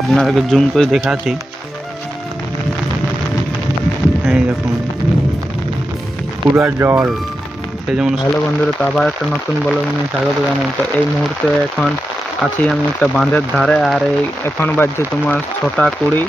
আপনাদেরকে জুম করে দেখাচ্ছি। এই দেখুন। পুরা জল। সেই যেমন হ্যালো বন্ধুরা, তো আবার একটা নতুন ব্লগ নিয়ে স্বাগত জানাই। তো এই মুহূর্তে এখন আছি আমি একটা বাঁধের ধারে, আর এই এখন বাজছে তোমার ছটা কুড়ি,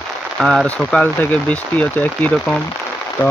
আর সকাল থেকে বৃষ্টি হচ্ছে একই রকম। তো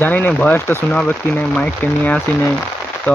জানি না, ভয়েসটা শোনাবে কি নেই মাইকটা নিয়ে আসি নেই। তো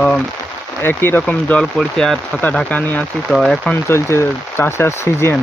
একই রকম জল পড়ছে আর ছাতা ঢাকা নিয়ে আসি। তো এখন চলছে চাষের সিজন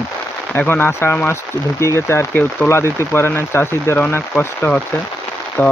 এখন আষাঢ় মাস ঢুকিয়ে গেছে আর কেউ তোলা দিতে পারে না, চাষিদের অনেক কষ্ট হচ্ছে। তো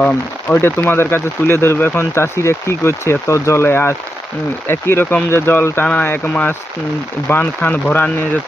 ওইটা তোমাদের কাছে তুলে ধরবে। এখন চাষিরা কী করছে এত জলে? আর একই রকম যে জল টানা এক মাস বাঁধ খান ভরা নিয়ে যে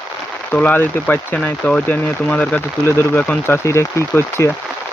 তোলা দিতে পারছে না, তো ওইটা নিয়ে তোমাদের কাছে তুলে ধরবে। এখন চাষিরা কী করছে?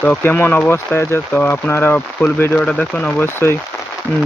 তো কেমন অবস্থায় আছে? তো আপনারা ফুল ভিডিওটা দেখুন। অবশ্যই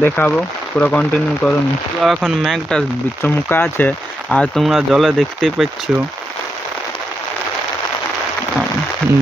দেখাবো, পুরো কন্টিনিউ করুন তো এখন ম্যাগটা চমকা আছে, আর তোমরা জলে দেখতেই পাচ্ছ।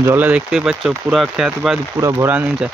জলে দেখতেই পাচ্ছ, পুরো ক্ষেত বাদ, পুরো ভরা নিচে।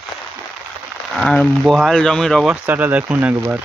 আর বহাল জমির অবস্থাটা দেখুন একবার।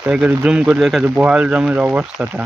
তো একটু জুম করে দেখাচ্ছে, বহাল জমির অবস্থাটা।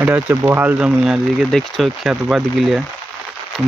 এটা হচ্ছে বহাল জমি, আর এদিকে দেখছ ক্ষেত বাদ গিলে।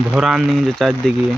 ভরা নিয়ে চারদিকে।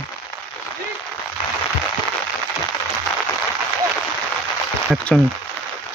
একজন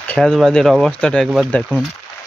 ক্ষেত বাদের অবস্থাটা একবার দেখুন।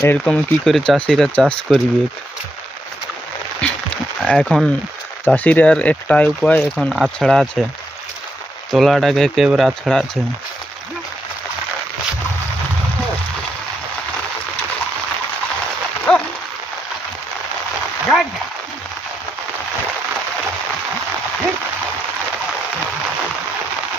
এরকম কি করে চাষিরা চাষ করবে? এখন চাষিরার একটাই উপায়, এখন আছড়া আছে। তোলাটাকে একেবারে আছড়া আছে।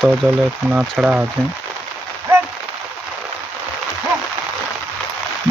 তো জলে এখন আছড়া আছে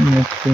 দেখছি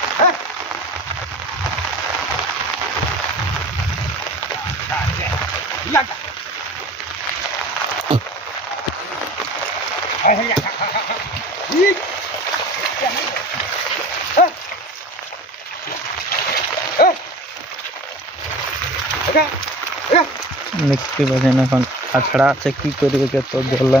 দেখতে পাচ্ছেন এখন আছড়া আছে, কি করবে কে তো জলে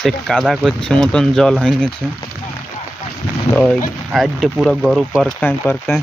সে কাদা করছে, মতন জল হয়ে গেছে। তো আড্ডে পুরো গরু পারকায় পারকায়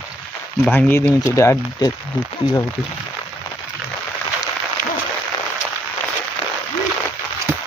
ভাঙিয়ে দিয়েছে, এটা আড্ডে ঢুকতে হবে।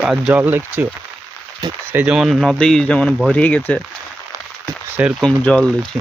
আর জল দেখছ? সেই যেমন নদী যেমন ভরিয়ে গেছে, সেরকম জল দিচ্ছি।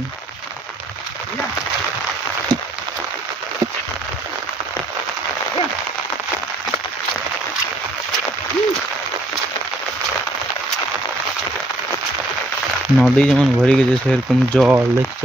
নদী যেমন ভরে গেছে, সেরকম জল দেখছ?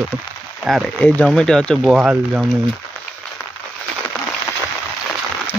আর এই জমিটা হচ্ছে বহাল জমি।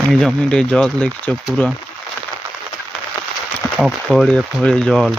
এই জমিটায় জল দেখছ পুরো। অক্ষরে অক্ষরে জল।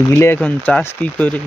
এগুলি এখন চাষ কি করে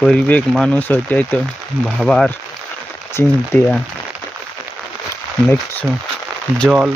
করবে মানুষ, ওইটাই তো ভাবার চিনতে। দেখছ, জল।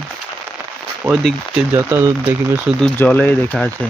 ওই দিকটা যত দূর দেখবে শুধু জলেই দেখা আছে।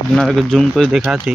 আপনাকে জুম করে দেখাচ্ছি।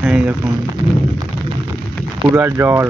হ্যাঁ দেখুন, পুরা জল।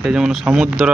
সে যেমন সমুদ্র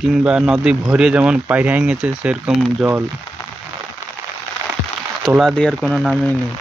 কিংবা নদী ভরে যেমন পাইরাই গেছে সেরকম জল। তোলা দেওয়ার কোনো নামই নেই।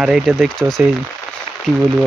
আর এইটা দেখছ সেই, কি বলব,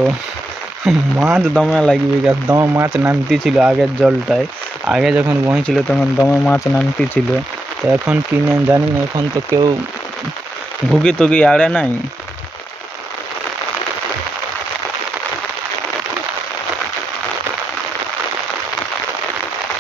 মাছ দমে লাগবে। দমে মাছ নামতে ছিল আগের জলটায়। আগে যখন বইছিল তখন দমে মাছ নামতে ছিল। তো এখন কি জানি না, এখন তো কেউ ভুগি টুগি আড়ে নাই।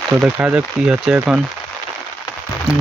তো দেখা যাক কি হচ্ছে এখন।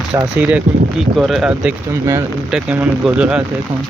চাষিরা এখন কি করে আর দেখছ মেঘটা কেমন গজরা আছে এখন।